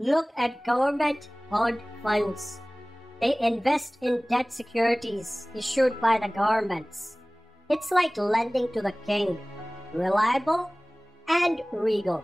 Look at government bond funds. They invest in debt securities issued by the governments. It's like lending to the king. Reliable and regal.